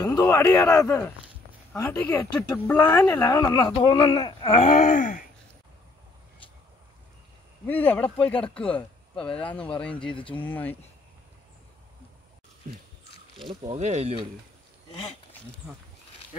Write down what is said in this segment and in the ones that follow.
എന്തോ അടിയാടാ അത്. അടി കേട്ടിട്ട് ബ്ലാനിലാണെന്നാ തോന്നുന്നത് ഇവനിത് എവിടെ പോയി കിടക്കുക ഇപ്പൊ വരാന്ന് പറയും ചെയ്ത് ചുമ്മാ. ഇവൾ പുകയില്ലോ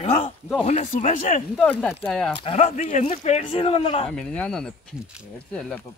എടാ ഇതോലെ സുമേഷ്. എന്തോ ഉണ്ട് അച്ചായ? എടാ നീ എന്ന് പേടിച്ചെന്ന് വന്നടാ. ഞാൻ മിനിഞ്ഞാന്ന് പേഴ്സല്ല ഇപ്പൊ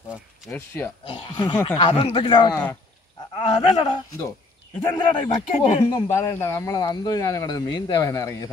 പേർഷ്യ. അതെന്തെങ്കിലും. അതല്ലടാ. എന്തോ? ഇതെന്തിനാടാ ഈ ബക്കറ്റ് ഒന്നും പറയണ്ട. നമ്മളെ നന്ദു ഞാനും കൂടെ മീൻ തേവാൻ ഇറങ്ങി.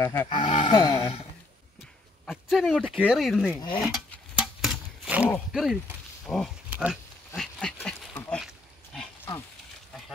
അച്ഛൻ ഇങ്ങോട്ട് കേറിയിരുന്നേ. കേറി.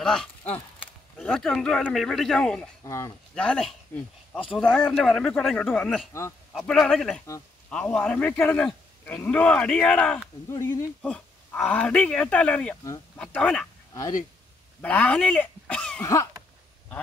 എടാ ഇതൊക്കെ എന്തുവായാലും മീൻ പിടിക്കാൻ പോകുന്ന. ഞാനേ ആ സുധാകരന്റെ വരമ്പിൽ കൂടെ ഇങ്ങോട്ട് വന്നേ. അപ്പോഴാണെങ്കിലേ ആ. വരമ്പിൽ കിടന്ന് എന്തോ അടിയാടാ. എന്തോ അടിക്കുന്നേ? അടി കേട്ടാലറിയാം. മറ്റവനാ. ആര്? ബ്ലാനിൽ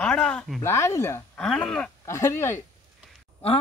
ആടാ. പ്ലാനില്ല. ആണെന്ന്. കാര്യമായി. ആ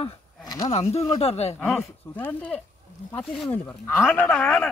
എന്നാ നന്ദു ഇങ്ങോട്ട് വരട്ടെ. സുധാന്റെ വേണ്ടി പറഞ്ഞു. ആണടാ ആണ്.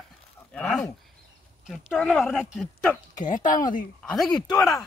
കിട്ടുമെന്ന് പറഞ്ഞാ കിട്ടും. കേട്ടാ മതി. അത് കിട്ടുവാടാ.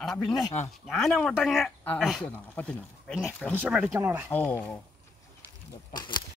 അടാ പിന്നെ ഞാൻ അങ്ങോട്ടങ്ങ് പിന്നെ പെൻഷൻ മേടിക്കണോടാ. ഓ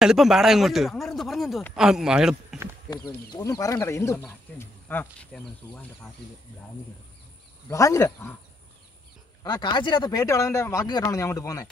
എളുപ്പം പാടാ ഇങ്ങോട്ട്. അങ്ങനെ എന്തോ പറഞ്ഞെന്തോ? ഒന്നും പറയണ്ടടാ എന്തു സുഹാന്റെ പാട്ടിൽ ബ്ലാനിൽ ബ്ലാഞ്ചിൽ എടാ കാഴ്ചയില്ലാത്ത പേട്ട് വളവിന്റെ വാക്ക് കേട്ടോ ഞാൻ അങ്ങോട്ട് പോന്നെ.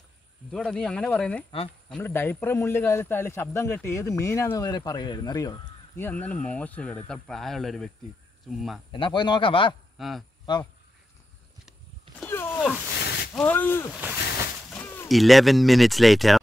ഇതോടെ നീ അങ്ങനെ പറയുന്നേ? നമ്മൾ ഡൈപ്പർ മുള്ളി കാലത്താൽ ശബ്ദം കേട്ട് ഏത് മീനാന്ന് വരെ പറയുമായിരുന്നു അറിയോ? നീ എന്നാലും മോശം കേട്ടോ ഇത്ര പ്രായമുള്ള ഒരു വ്യക്തി ചുമ്മാ. എന്നാ പോയി നോക്കാം വാ. ആ. വാ 11 minutes later.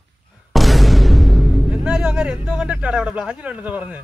എന്നാലും അങ്ങനെ എന്തോ കണ്ടിട്ടാടാ അവിടെ ബ്ലാഞ്ചിലുണ്ടെന്ന് പറഞ്ഞ്.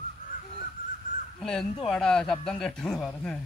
നിങ്ങൾ എന്തുവാടാ ശബ്ദം കേട്ടെന്ന് പറഞ്ഞേ?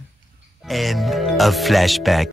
End of flashback.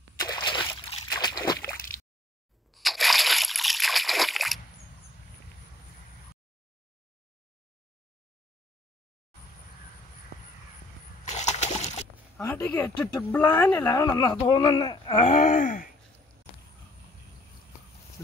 അടി കേട്ടിട്ട് ബ്ലാനിലാണെന്നാ തോന്നുന്നത്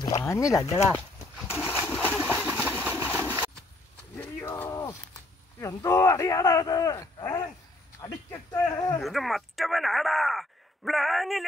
ബ്ലാനിലല്ലടാ. അയ്യോ എന്തോ അടിയാടാ അത് അടിക്കട്ടെ. ഇത് മറ്റവനാടാ. ബ്ലാനിൽ.